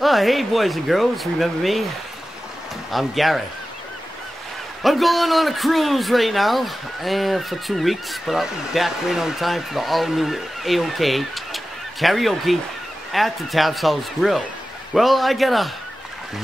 Oh, hey, boys and girls, remember me? I'm Garrett. I'm going on a cruise right now, and for two weeks, but I'll be back right on time for the all-new A-OK karaoke at the Taphouse Grille. Well, I gotta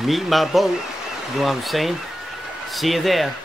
meet my boat, you know what I'm saying? See you there.